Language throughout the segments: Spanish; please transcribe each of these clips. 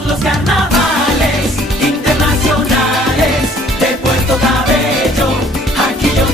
Los carnavales internacionales de Puerto Cabello. Aquí yo.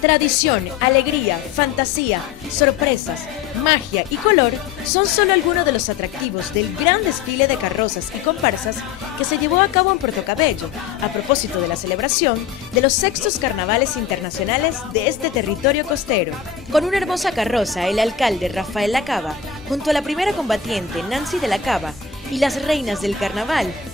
Tradición, alegría, fantasía, sorpresas, magia y color son solo algunos de los atractivos del gran desfile de carrozas y comparsas que se llevó a cabo en Puerto Cabello a propósito de la celebración de los sextos carnavales internacionales de este territorio costero. Con una hermosa carroza, el alcalde Rafael Lacaba, junto a la primera combatiente Nancy de la Cava y las reinas del carnaval,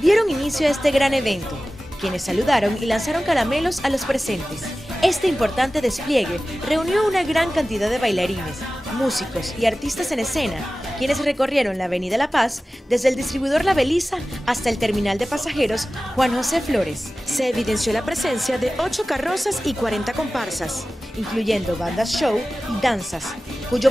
dieron inicio a este gran evento quienes saludaron y lanzaron caramelos a los presentes. Este importante despliegue reunió una gran cantidad de bailarines, músicos y artistas en escena, quienes recorrieron la Avenida La Paz desde el distribuidor La Beliza hasta el terminal de pasajeros Juan José Flores. Se evidenció la presencia de 8 carrozas y 40 comparsas, incluyendo bandas show y danzas, cuyo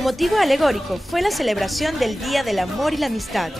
motivo alegórico fue la celebración del Día del Amor y la Amistad,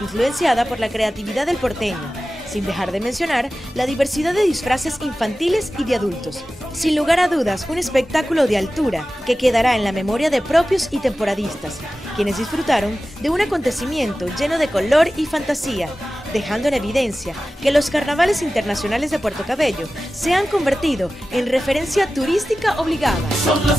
influenciada por la creatividad del porteño sin dejar de mencionar la diversidad de disfraces infantiles y de adultos. Sin lugar a dudas, un espectáculo de altura que quedará en la memoria de propios y temporadistas, quienes disfrutaron de un acontecimiento lleno de color y fantasía, dejando en evidencia que los carnavales internacionales de Puerto Cabello se han convertido en referencia turística obligada. Son los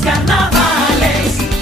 carnavales